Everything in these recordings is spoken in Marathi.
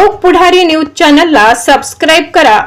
लोक पुढारी न्यूज चॅनलला सबस्क्राईब करा.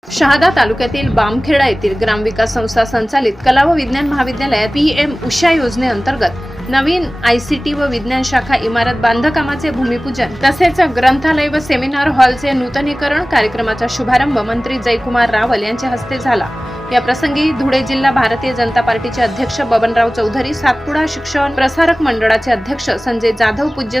शहादा तालुक्यातील बामखेडा येथील ग्रामविकास संस्था संचालित कला व विज्ञान महाविद्यालयात पी एम उषा योजनेअंतर्गत नवीन आयसीटी व विज्ञान शाखा इमारत बांधकामाचे भूमिपूजन तसेच ग्रंथालय व सेमिनार हॉलचे नूतनीकरण कार्यक्रमाचा शुभारंभ मंत्री जयकुमार रावल यांच्या हस्ते झाला. या प्रसंगी धुळे जिल्हा भारतीय जनता पार्टीचे अध्यक्ष बबनराव चौधरी सातपुडा शिक्षण प्रसारक मंडळाचे अध्यक्ष संजय जाधव पूज्य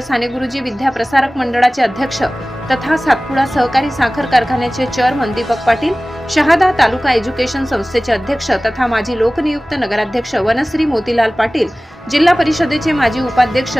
साने गुरुजी विद्या प्रसारक मंडळाचे अध्यक्ष तथा सातपुडा सहकारी साखर कारखान्याचे चेअरमन दीपक पाटील शहादा तालुका एज्युकेशन संस्थेचे अध्यक्ष तथा माजी लोकनियुक्त नगराध्यक्ष वनश्री मोतीलाल पाटील जिल्हा परिषदेचे माजी उपाध्यक्ष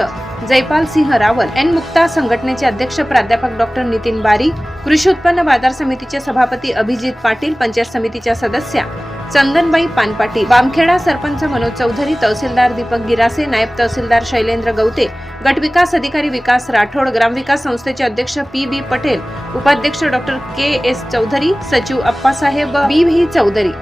जयपाल सिंह रावल एन मुक्ता संघटनेचे अध्यक्ष प्राध्यापक डॉक्टर नितीन बारी कृषी उत्पन्न बाजार समितीचे सभापती अभिजित पाटील पंचायत समितीच्या सदस्या चंदनबाई पानपाटी बामखेडा सरपंच मनोज चौधरी तहसीलदार दीपक गिरासे नायब तहसीलदार शैलेंद्र गवते गट विकास अधिकारी विकास राठोड ग्रामविकास संस्थेचे अध्यक्ष पी बी पटेल उपाध्यक्ष डॉक्टर के एस चौधरी सचिव अप्पासाहेब बी व्ही चौधरी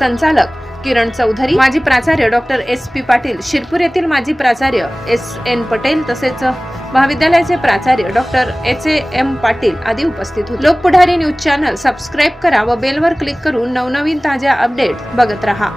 संचालक किरण चौधरी माजी प्राचार्य doctor S P Patil Shirpur येथील माजी प्राचार्य एस एन पटेल तसेच महाविद्यालयाचे प्राचार्य doctor H A M Patil आदी उपस्थित होते. लोकपुढारी न्यूज चॅनल सबस्क्राईब करा व बेलवर क्लिक करून नवनवीन ताज्या अपडेट बघत रहा.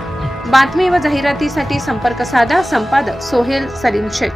बातमी व जाहिरातीसाठी संपर्क साधा संपादक सोहेल सलीम शेख.